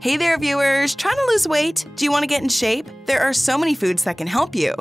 Hey there, viewers! Trying to lose weight? Do you want to get in shape? There are so many foods that can help you.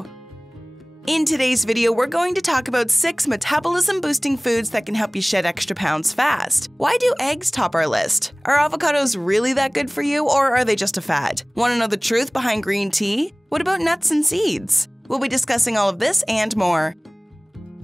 In today's video, we're going to talk about 6 metabolism boosting foods that can help you shed extra pounds fast. Why do eggs top our list? Are avocados really that good for you, or are they just a fad? Want to know the truth behind green tea? What about nuts and seeds? We'll be discussing all of this and more.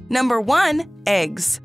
Number 1 Eggs.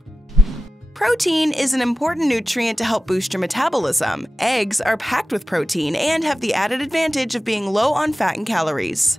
Protein is an important nutrient to help boost your metabolism. Eggs are packed with protein and have the added advantage of being low on fat and calories.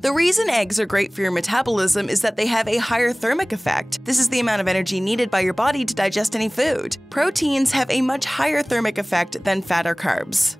The reason eggs are great for your metabolism is that they have a higher thermic effect. This is the amount of energy needed by your body to digest any food. Proteins have a much higher thermic effect than fat or carbs.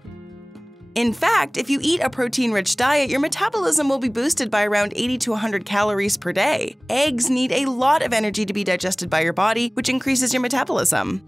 In fact, if you eat a protein rich diet, your metabolism will be boosted by around 80 to 100 calories per day. Eggs need a lot of energy to be digested by your body, which increases your metabolism.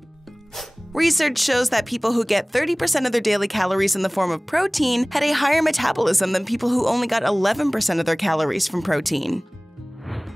Research shows that people who get 30% of their daily calories in the form of protein had a higher metabolism than people who only got 11% of their calories from protein.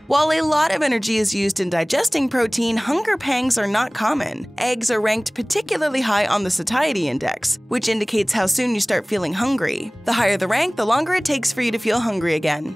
While a lot of energy is used in digesting protein, hunger pangs are not common. Eggs are ranked particularly high on the satiety index, which indicates how soon you start feeling hungry. The higher the rank, the longer it takes for you to feel hungry again.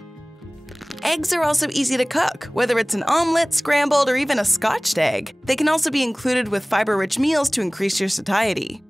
Eggs are also easy to cook, whether it's an omelette, scrambled, or even a scotched egg. They can also be included with fiber rich meals to increase your satiety.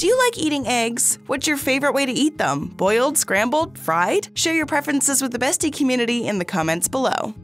Do you like eating eggs? What's your favorite way to eat them? Boiled, scrambled, fried? Share your preferences with the bestie community in the comments below.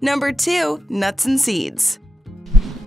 Number 2. Nuts and Seeds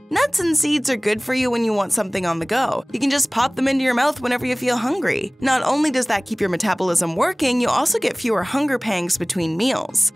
Nuts and seeds are good for you when you want something on the go. You can just pop them into your mouth whenever you feel hungry. Not only does that keep your metabolism working, you also get fewer hunger pangs between meals.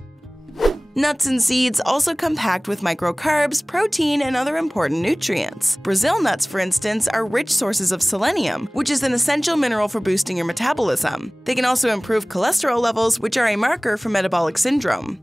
Nuts and seeds also come packed with microcarbs, protein, and other important nutrients. Brazil nuts, for instance, are rich sources of selenium, which is an essential mineral for boosting your metabolism. They can also improve cholesterol levels, which are a marker for metabolic syndrome.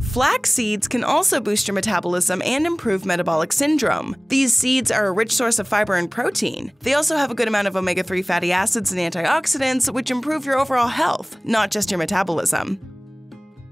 Flax seeds can also boost your metabolism and improve metabolic syndrome. These seeds are a rich source of fiber and protein. They also have a good amount of omega 3 fatty acids and antioxidants, which improve your overall health, not just your metabolism.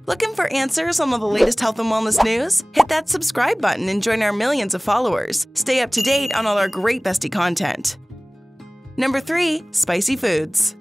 Looking for answers on all the latest health and wellness news? Hit that subscribe button and join our millions of followers. Stay up to date on all our great bestie content. Number 3. Spicy Foods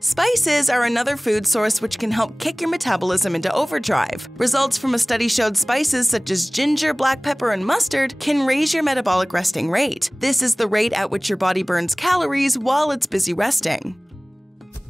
Spices are another food source which can help kick your metabolism into overdrive. Results from a study showed spices such as ginger, black pepper, and mustard can raise your metabolic resting rate. This is the rate at which your body burns calories while it's busy resting.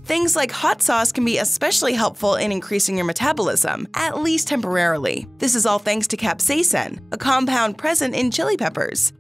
Things like hot sauce can be especially helpful in increasing your metabolism, at least temporarily. This is all thanks to capsaicin, a compound present in chili peppers.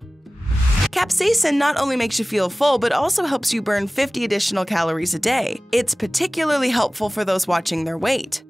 Capsaicin not only makes you feel full, but also helps you burn 50 additional calories a day. It's particularly helpful for those watching their weight.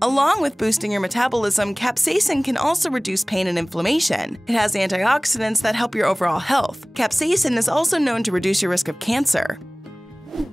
Along with boosting your metabolism, capsaicin can also reduce pain and inflammation. It has antioxidants that help your overall health. Capsaicin is also known to reduce your risk of cancer.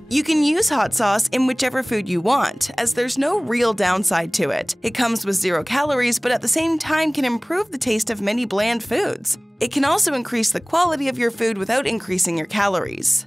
You can use hot sauce in whichever food you want, as there's no real downside to it. It comes with zero calories, but at the same time can improve the taste of many bland foods. It can also increase the quality of your food without increasing your calories.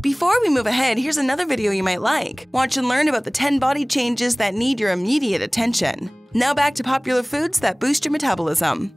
Before we move ahead, here's another video you might like. Watch and learn about the 10 body changes that need your immediate attention. Now back to popular foods that boost your metabolism.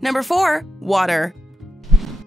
Number 4. Water.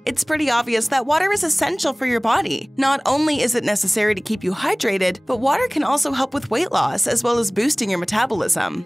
It's pretty obvious that water is essential for your body. Not only is it necessary to keep you hydrated, but water can also help with weight loss as well as boosting your metabolism.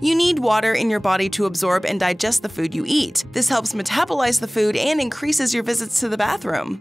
You need water in your body to absorb and digest the food you eat. This helps metabolize the food and increases your visits to the bathroom.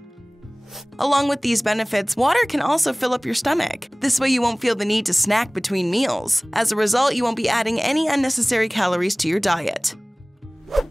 Along with these benefits, water can also fill up your stomach. This way, you won't feel the need to snack between meals. As a result, you won't be adding any unnecessary calories to your diet.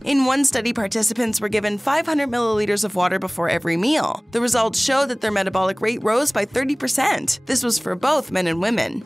In one study, participants were given 500 milliliters of water before every meal. The results showed that their metabolic rate rose by 30%. This was for both men and women.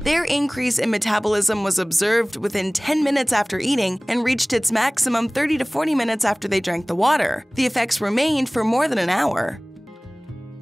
Their increase in metabolism was observed within 10 minutes after eating and reached its maximum 30 to 40 minutes after they drank the water. The effects remained for more than an hour.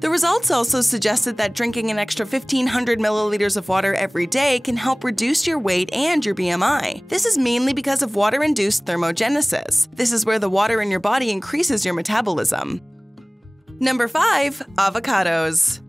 The results also suggested that drinking an extra 1500 milliliters of water every day can help reduce your weight and your BMI. This is mainly because of water induced thermogenesis. This is where the water in your body increases your metabolism. Number 5. Avocados.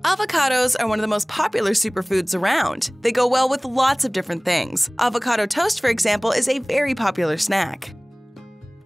Avocados are one of the most popular superfoods around. They go well with lots of different things. Avocado toast, for example, is a very popular snack.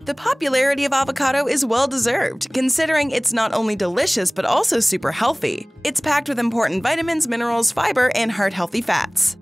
The popularity of avocado is well deserved, considering it's not only delicious but also super healthy. It's packed with important vitamins, minerals, fiber, and heart healthy fats.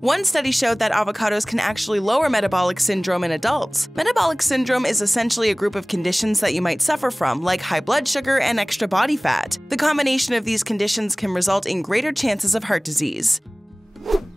One study showed that avocados can actually lower metabolic syndrome in adults. Metabolic syndrome is essentially a group of conditions that you might suffer from, like high blood sugar and extra body fat. The combination of these conditions can result in greater chances of heart disease.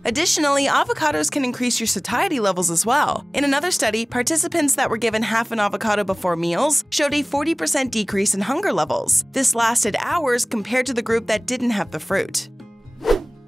Additionally, avocados can increase your satiety levels as well. In another study, participants that were given half an avocado before meals showed a 40% decrease in hunger levels. This lasted hours compared to the group that didn't have the fruit.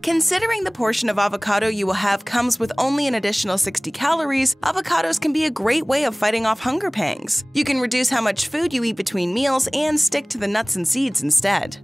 Considering the portion of avocado you will have comes with only an additional 60 calories, avocados can be a great way of fighting off hunger pangs. You can reduce how much food you eat between meals and stick to the nuts and seeds instead.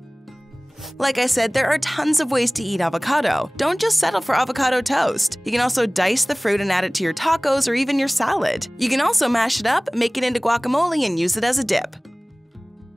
Like I said, there are tons of ways to eat avocado. Don't just settle for avocado toast. You can also dice the fruit and add it to your tacos or even your salad. You can also mash it up, make it into guacamole, and use it as a dip.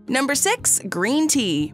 Number 6. Green Tea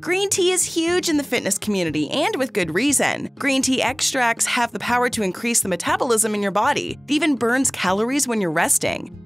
Green tea is huge in the fitness community, and with good reason. Green tea extracts have the power to increase the metabolism in your body. It even burns calories when you're resting.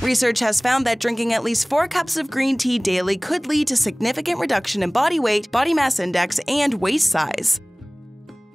Research has found that drinking at least 4 cups of green tea daily could lead to significant reduction in body weight, body mass index, and waist size.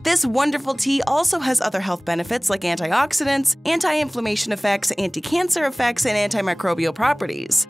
This wonderful tea also has other health benefits like antioxidants, anti inflammation effects, anti cancer effects, and antimicrobial properties.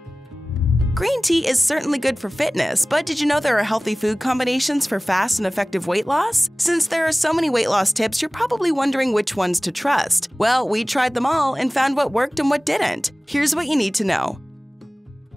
Green tea is certainly good for fitness, but did you know there are healthy food combinations for fast and effective weight loss? Since there are so many weight loss tips, you're probably wondering which ones to trust. Well, we tried them all and found what worked and what didn't. Here's what you need to know.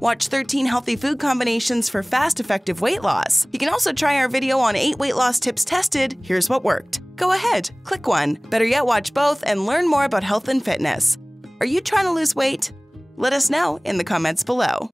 Watch 13 healthy food combinations for fast, effective weight loss. You can also try our video on 8 weight loss tips tested. Here's what worked. Go ahead, click one. Better yet, watch both and learn more about health and fitness. Are you trying to lose weight? Let us know in the comments below.